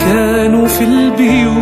كانوا في البيوت.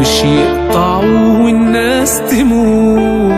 مش يقطعوا والناس تموت.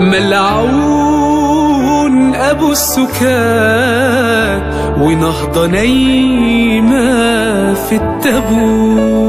ملعون أبو السكان ونهضة نايمة في التابوت.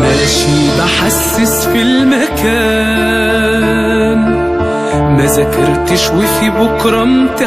ماشي بحسس في المكان. ما ذاكرتش وفي بكرة امتحان.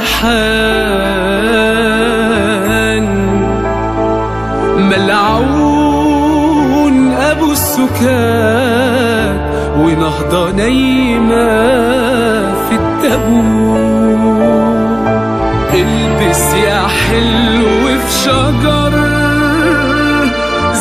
ملعون أبو السكات ونهضة نايمة في التابوت. البس يا حلو في شجر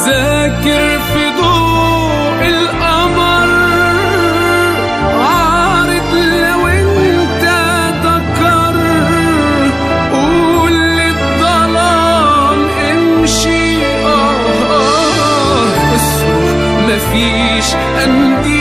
ذاكر في مفيش قنديل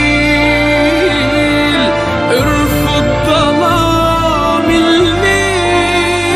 ارفض ظلام الليل.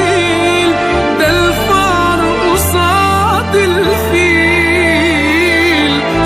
ده الفار قصاد الفيل.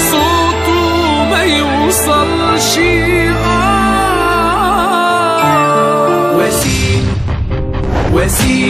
صوته ما يوصلش آه. وسيم وسيم